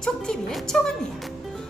촉TV의 촉언니야.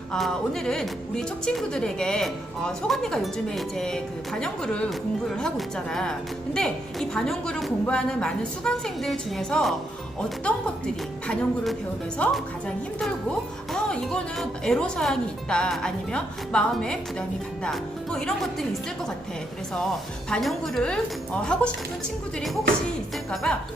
어, 오늘은 우리 촉 친구들에게 어, 촉언니가 요즘에 이제 그 반영구를 공부를 하고 있잖아. 근데 이 반영구를 공부하는 많은 수강생들 중에서 어떤 것들이 반영구를 배우면서 가장 힘들고 아 이거는 애로사항이 있다 아니면 마음에 부담이 간다 뭐 이런 것들이 있을 것 같아. 그래서 반영구를 어, 하고 싶은 친구들이 혹시 있을까봐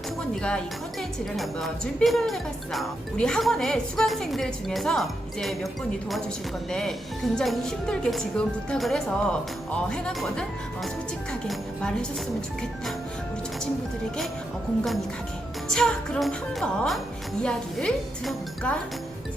초건니가 이 컨텐츠를 한번 준비를 해봤어. 우리 학원의 수강생들 중에서 이제 몇 분이 도와주실 건데 굉장히 힘들게 지금 부탁을 해서 어, 해놨거든? 어, 솔직하게 말해줬으면 좋겠다. 우리 족 친구들에게 어, 공감이 가게 자 그럼 한번 이야기를 들어볼까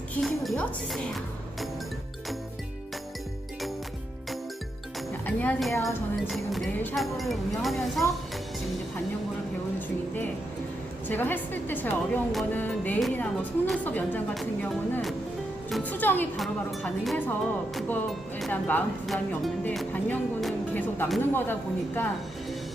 귀 기울여 주세요 네, 안녕하세요. 저는 지금 네일 샵을 운영하면서 지금 이제 반영구를 배우는 중인데 제가 했을 때 제일 어려운 거는 네일이나 뭐 속눈썹 연장 같은 경우는 좀 수정이 바로바로 가능해서 그거에 대한 마음 부담이 없는데 반영구는 계속 남는 거다 보니까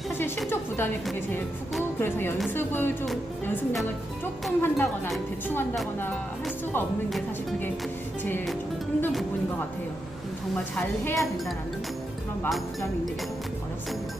사실 실적 부담이 그게 제일 크고 그래서 연습을 좀 연습량을 조금 한다거나 대충 한다거나 할 수가 없는 게 사실 그게 제일 좀 힘든 부분인 것 같아요. 정말 잘 해야 된다라는 그런 마음 부담이 있는 게 조금 어렵습니다.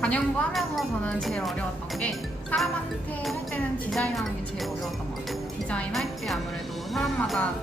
반영구 하면서 저는 제일 어려웠던 게 사람한테 할 때는 디자인하는 게 제일 어려웠던 것 같아요. 디자인할 때 아무래도 사람마다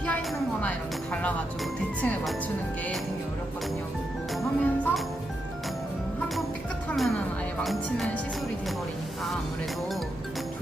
피어 있는 거나 이런 게 달라가지고 대칭을 맞추는 게 되게 어렵거든요. 그거 하면서 음, 한번 삐끗하면은 아예 망치는 시술이 돼버리니까 아무래도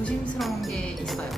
조심스러운 게 있어요.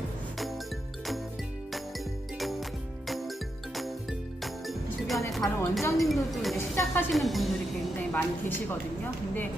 주변에 다른 원장님들도 이제 시작하시는 분들이 굉장히 많이 계시거든요. 근데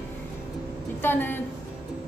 일단은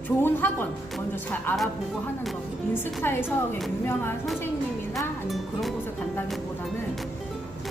좋은 학원 먼저 잘 알아보고 하는 거. 인스타에서 유명한 선생님이나 아니면 그런 곳을 간다기보다는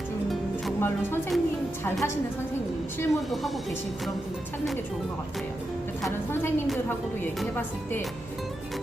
좀 정말로 선생님 잘 하시는 선생님, 실무도 하고 계신 그런 분들 찾는 게 좋은 것 같아요. 다른 선생님들하고도 얘기해봤을 때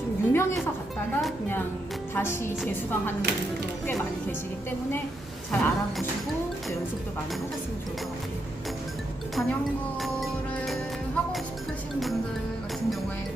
좀 유명해서 갔다가 그냥 다시 재수강하는 분들도 꽤 많이 계시기 때문에 잘 알아보시고 또 연습도 많이 하셨으면 좋을 것 같아요. 반영구를 하고 싶으신 분들 같은 경우에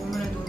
아무래도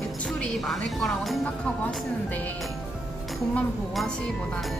매출이 많을 거라고 생각하고 하시는데 돈만 보고 하시기보다는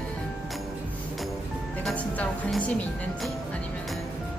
내가 진짜로 관심이 있는지 아니면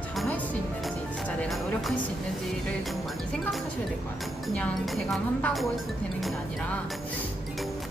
잘 할 수 있는지 진짜 내가 노력할 수 있는지를 좀 많이 생각하셔야 될 것 같아요. 그냥 대강한다고 해서 되는 게 아니라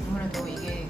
아무래도 이게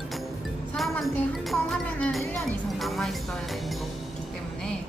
사람한테 한 번 하면은 1년 이상 남아 있어야 되는 거기 때문에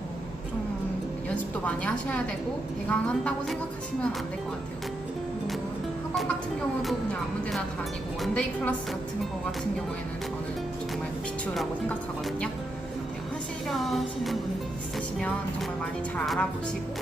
어, 좀 연습도 많이 하셔야 되고 대강한다고 생각하시면 안 될 것 같아요. 그리고 학원 같은 경우도 그냥 아무 데나 다니고 원데이 클래스 같은 거 같은 경우에는 저는 정말 비추라고 생각하거든요. 네, 하시려 하시는 분있 으시면 정말 많이 잘 알아보시고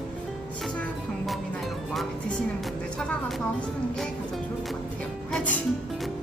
시술 방법이나 이런 거 마음에 드시는 분들 찾아가서 하시는 게 가장 좋을 것 같아요. 화이팅!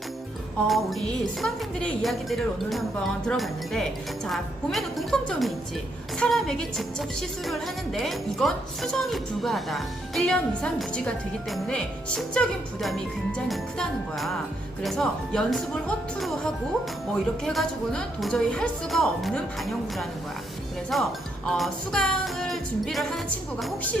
어, 우리 수강생들의 이야기들을 오늘 한번 들어봤는데, 자, 보면은 공통점이 있지. 사람에게 직접 시술을 하는데, 이건 수정이 불가하다. 1년 이상 유지가 되기 때문에 심적인 부담이 굉장히 크다는 거야. 그래서 연습을 허투루 하고, 뭐 이렇게 해가지고는 도저히 할 수가 없는 반영구라는 거야. 그래서, 어, 수강을 준비를 하는 친구가 혹시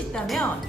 있다면,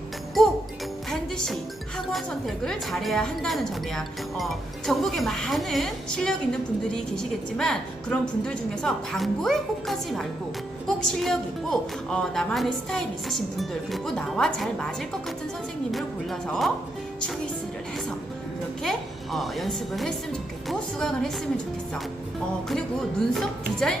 꼭 반드시 학원 선택을 잘해야 한다는 점이야. 어, 전국에 많은 실력 있는 분들이 계시겠지만 그런 분들 중에서 광고에 혹하지 말고 꼭 실력 있고 어, 나만의 스타일 있으신 분들 그리고 나와 잘 맞을 것 같은 선생님을 골라서 초이스를 해서 그렇게 어, 연습을 했으면 좋겠고 수강을 했으면 좋겠어. 어, 그리고 눈썹 디자인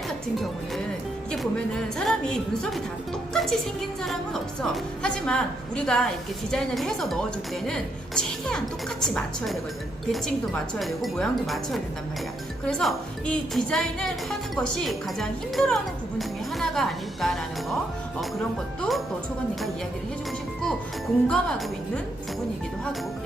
같은 경우는 이게 보면은 사람이 눈썹이 다 똑같이 생긴 사람은 없어. 하지만 우리가 이렇게 디자인을 해서 넣어줄 때는 최대한 똑같이 맞춰야 되거든. 배칭도 맞춰야 되고 모양도 맞춰야 된단 말이야. 그래서 이 디자인을 하는 것이 가장 힘들어하는 부분 중에 하나가 아닐까라는 거 어, 그런 것도 또 초반니가 이야기를 해주고 싶고 공감하고 있는 부분이기도 하고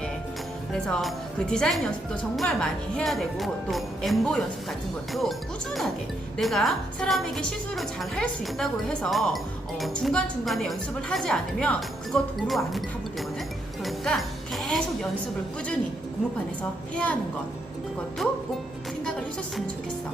그래. 그래서 그 디자인 연습도 정말 많이 해야 되고 또 엠보 연습 같은 것도 꾸준하게 내가 사람에게 시술을 잘 할 수 있다고 해서 어, 중간중간에 연습을 하지 않으면 그거 도로 안 타부되거든 그러니까 계속 연습을 꾸준히 고무판에서 해야 하는 것 그것도 꼭 생각을 해줬으면 좋겠어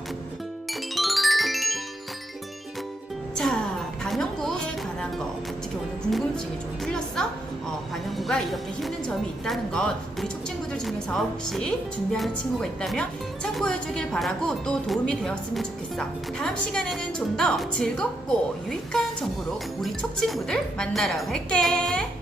자 반영구에 관한 거 어떻게 오늘 궁금증이 좀 풀렸어? 어, 반영구 연구가 이렇게 힘든 점이 있다는 것 우리 촉진구들 중에서 혹시 준비하는 친구가 있다면 참고해 주길 바라고 또 도움이 되었으면 좋겠어. 다음 시간에는 좀 더 즐겁고 유익한 정보로 우리 촉진구들 만나러 갈게.